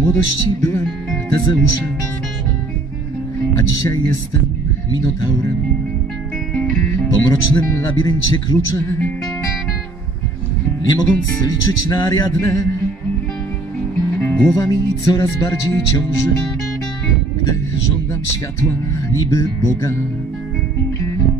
młodości byłem Tezeuszem, a dzisiaj jestem Minotaurem. Po mrocznym labiryncie klucze, nie mogąc liczyć na Ariadnę, głowa mi coraz bardziej ciąży, gdy żądam światła niby Boga,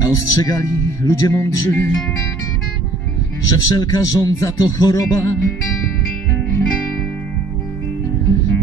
a ostrzegali ludzie mądrzy, że wszelka żądza to choroba.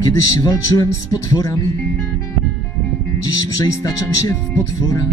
Kiedyś walczyłem z potworami, dziś przeistaczam się w potwora.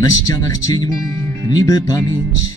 Na ścianach cień mój, niby pamięć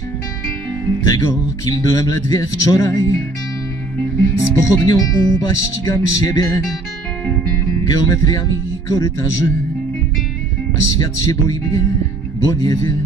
tego, kim byłem ledwie wczoraj. Z pochodnią łba ścigam siebie geometriami korytarzy, a świat się boi mnie, bo nie wie,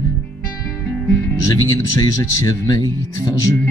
że winien przejrzeć się w mej twarzy.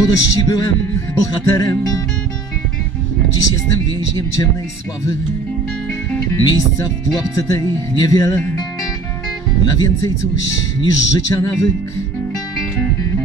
Młodości byłem bohaterem, dziś jestem więźniem ciemnej sławy. Miejsca w pułapce tej niewiele, na więcej coś niż życia nawyk.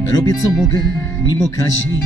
Robię co mogę, mimo kaźni,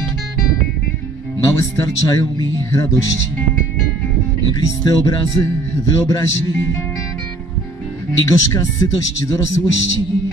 małe starczają mi radości. Mgliste obrazy wyobraźni i gorzka sytość dorosłości.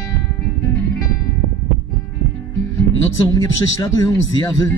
Nocą mnie prześladują zjawy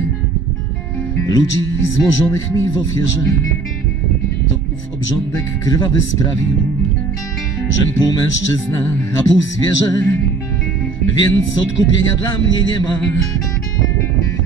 ludzi złożonych mi w ofierze. To ów obrządek krwawy sprawił, żem pół mężczyzna, a pół zwierzę, więc odkupienia dla mnie nie ma.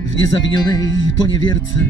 W niezawinionej poniewierce,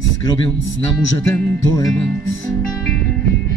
skrobiąc na murze ten poemat,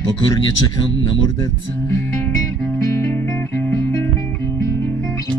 pokornie czekam na mordercę.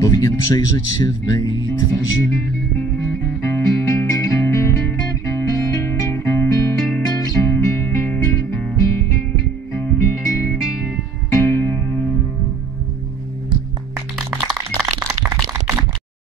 Powinien przejrzeć się w mej twarzy.